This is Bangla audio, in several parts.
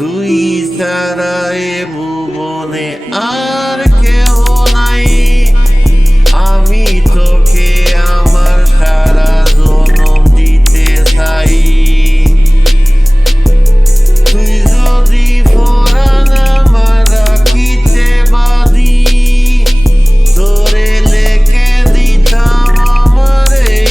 তুই সারায় ভুবনে আর কেউ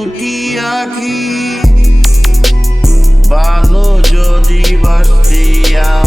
দুটি আখি বানো যদি বাসিয়া